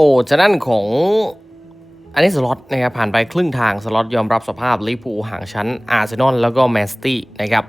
โอ้ฉะนั้นของอันนี้สล็อตนะครับผ่านไปครึ่งทางสล็อตยอมรับสภาพลิเวอร์พูห่างชั้นอาร์เซนอลแล้วก็แมนซิตี้นะครับ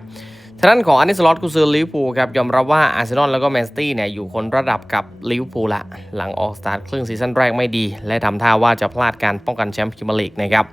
ฉะนั้นของอันนี้สล็อตกุซือลิเวอร์พูครับยอมรับว่าอาร์เซนอลแล้วก็แมนซิตี้เนี่ยอยู่คนระดับกับลิเวอร์พูละ หลังออกสตาร์ทครึ่งซีซั่นแรกไม่ดี และทำท่าว่าจะพลาดการป้องกันแชมป์พรีเมียร์ลีกนะครับ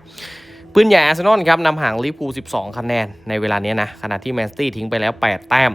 ปืนใหญ่อาร์เซนอลครับนำห่างลิเวอร์พู12 คะแนนในเวลานี้นะขณะที่แมนซิตี้ทิ้งไปแล้ว 8 แต้ม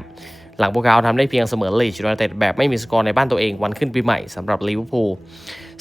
หลังพวกเขาทำได้เพียงเสมอลีดยูไนเต็ดแบบไม่มีสกอร์ในบ้านตัวเองวันขึ้นปีใหม่สำหรับลิเวอร์พูล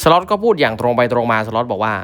สล็อตก็พูดอย่างตรงไปตรงมาสล็อตบอกว่า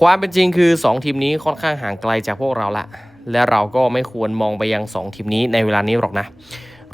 ความเป็นจริงคือ 2 ทีมนี้ค่อนข้างห่างไกลจากพวกเราละ และเราก็ไม่ควรมองไปยัง 2 ทีมนี้ในเวลานี้หรอกนะ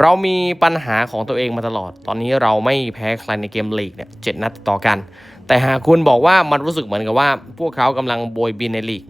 เรามีปัญหาของตัวเองมาตลอด ตอนนี้เราไม่แพ้ใครในเกมลีกเนี่ยเจ็ดนัดต่อกัน แต่หากคุณบอกว่ามันรู้สึกเหมือนกับว่า พวกเขากำลังโบยบินในลีก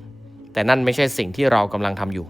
แต่นั่นไม่ใช่สิ่งที่เรากำลังทำอยู่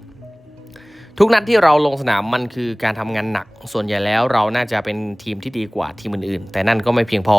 ทุกนัดที่เราลงสนามมันคือการทำงานหนัก ส่วนใหญ่แล้วเราน่าจะเป็นทีมที่ดีกว่าทีมอื่นๆ แต่นั่นก็ไม่เพียงพอ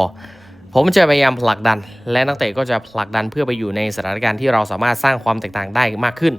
ผมจะพยายามผลักดัน และนักเตะก็จะผลักดันเพื่อไปอยู่ในสถานการณ์ที่เราสามารถสร้างความแตกต่างได้มากขึ้น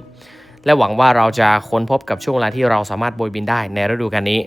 และหวังว่าเราจะค้นพบกับช่วงเวลาที่เราสามารถโบยบินได้ในฤดูกาลนี้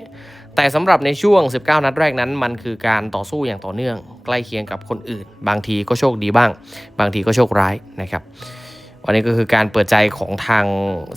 แต่สำหรับในช่วง 19 นัดแรกนั้นมันคือการต่อสู้อย่างต่อเนื่อง ใกล้เคียงกับคนอื่น บางทีก็โชคดีบ้าง บางทีก็โชคร้ายนะครับ วันนี้ก็คือการเปิดใจของทาง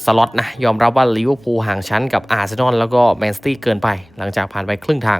สล็อตนะ ยอมรับว่าลิเวอร์พูลห่างชั้นกับอาร์เซนอลแล้วก็แมนซิตี้เกินไป หลังจากผ่านไปครึ่งทาง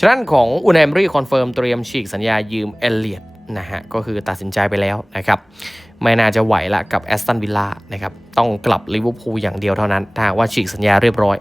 ฉะนั้นของอุน a มรี่คอนเฟิร์มเตรียมฉีกสัญญายืมเอลเลียดนะฮะ ก็คือตัดสินใจไปแล้วนะครับ ไม่น่าจะไหวละกับแอสตันวิลล่านะครับ ต้องกลับลิเวอร์พูลอย่างเดียวเท่านั้นถ้าว่าฉีกสัญญาเรียบร้อย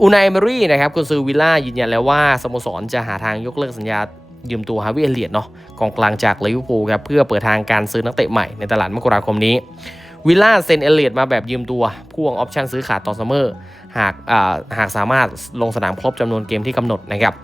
อุน a มรี่นะครับคุณซือวิลล่ายืนยันแล้วว่าสโมสรจะหาทางยกเลิกสัญญา ยืมตัวฮาวิเอเลียดเนาะกองกลางจากลิเวอร์พูลครับเพื่อเปิดทางการซื้อนักเตะใหม่ในตลาดมกราคมนี้วิลล่าเซนเอเลียดมาแบบยืมตัวพ่วงออปชั่นซื้อขาดต่อซัมเมอร์หากาหากสามารถลงสนามครบจำนวนเกมที่กำหนดนะครับ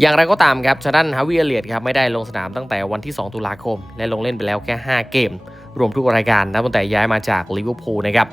อย่างไรก็ตามครับชาดันฮาวิเอเลียดครับไม่ได้ลงสนามตั้งแต่วันที่ 2 ตุลาคม และลงเล่นไปแล้วแค่ 5 เกม รวมทุกรายการนับตั้งแต่ย้ายมาจากลิเวอร์พูลนะครับ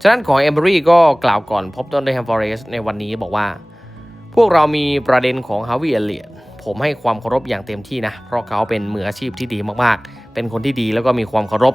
ชาดันของเอมเบอรี่ก็กล่าวก่อนพบต้นเดแฮมฟอร์เรสในวันนี้บอกว่า พวกเรามีประเด็นของฮาวิเอเลียด ผมให้ความเคารพอย่างเต็มที่นะ เพราะเขาเป็นมืออาชีพที่ดีมากๆ เป็นคนที่ดีแล้วก็มีความเคารพ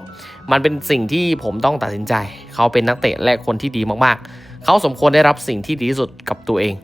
มันเป็นสิ่งที่ผมต้องตัดสินใจ เขาเป็นนักเตะและคนที่ดีมากๆ เขาสมควรได้รับสิ่งที่ดีที่สุดกับตัวเอง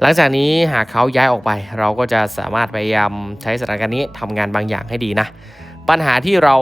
หลังจากนี้หากเขาย้ายออกไป เราก็จะสามารถพยายามใช้สถานการณ์นี้ทำงานบางอย่างให้ดีนะ ปัญหาที่เรา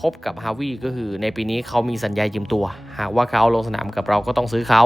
พบกับฮาวิก็คือในปีนี้เขามีสัญญายืมตัว หากว่าเขาลงสนามกับเราก็ต้องซื้อเขา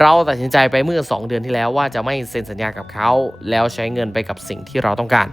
เราตัดสินใจไปเมื่อ 2 เดือนที่แล้วว่าจะไม่เซ็นสัญญากับเขา แล้วใช้เงินไปกับสิ่งที่เราต้องการ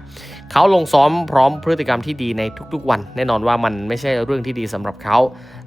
เขาลงซ้อมพร้อมพฤติกรรมที่ดีในทุกๆวัน แน่นอนว่ามันไม่ใช่เรื่องที่ดีสำหรับเขา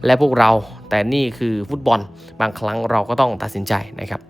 และพวกเรา แต่นี่คือฟุตบอล บางครั้งเราก็ต้องตัดสินใจนะครับ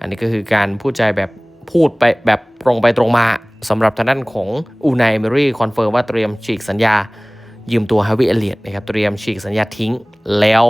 อันนี้ก็คือการพูดใจแบบพูดไปแบบตรงไปตรงมาสำหรับทางด้านของอูนายเมรี่คอนเฟิร์มว่าเตรียมฉีกสัญญา ยืมตัวฮาวิเอเลียดนะครับเตรียมฉีกสัญญาทิ้งแล้ว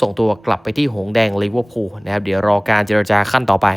ส่งตัวกลับไปที่หงแดงลิเวอร์พูลนะครับเดี๋ยวรอการเจรจาขั้นต่อไป